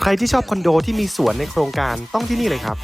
ใครที่ชอบคอนโดที่มีสวนในโครงการต้องที่นี่เลยครับ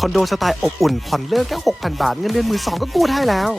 คอนโดสไตล์อบอุ่น ผ่อนเลิกแค่6,000 บาท เงินเดือนมือสองก็กู้ได้แล้ว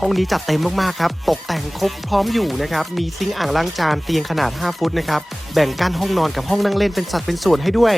ห้องนี้จัดเต็มมากๆครับ ตกแต่งครบพร้อมอยู่นะครับ มีซิงค์อ่างล้างจานเตียงขนาด 5 ฟุตนะครับ แบ่งกั้นห้องนอนกับห้องนั่งเล่นเป็นสัดเป็นส่วนให้ด้วย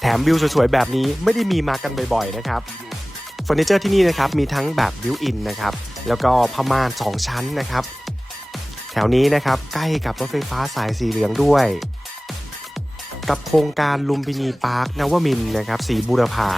แถมวิวสวยๆแบบนี้ไม่ได้มีมากันบ่อยๆนะครับเฟอร์นิเจอร์ที่นี่นะครับมีทั้งแบบบิวอินนะครับแล้วก็ผ้าม่าน2ชั้นนะครับแถวนี้นะครับใกล้กับรถไฟฟ้าสายสีเหลืองด้วย กับโครงการลุมพินีพาร์คนวมินนะครับสีบูรพา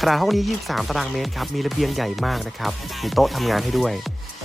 ขนาดห้องนี้ 23 ตารางเมตรครับ มีระเบียงใหญ่มากนะครับ มีโต๊ะทำงานให้ด้วย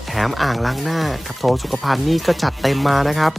แถมอ่างล้างหน้ากับโถสุขภัณฑ์นี่ก็จัดเต็มมานะครับ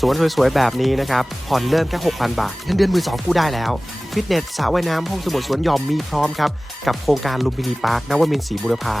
สวนสวยๆ แบบนี้นะครับ ผ่อนเริ่มแค่ 6,000 บาทเงินเดือนมือสองกู้ได้แล้ว ฟิตเนสสระว่ายน้ำห้องสมุดสวนหย่อมมีพร้อมครับ กับโครงการลุมพินีพาร์คนวมินสีบุรพา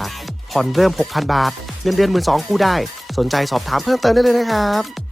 ผ่อนเริ่ม 6,000 บาท เงินเดือนมือสองกู้ได้ สนใจสอบถามเพิ่มเติมได้เลยนะครับ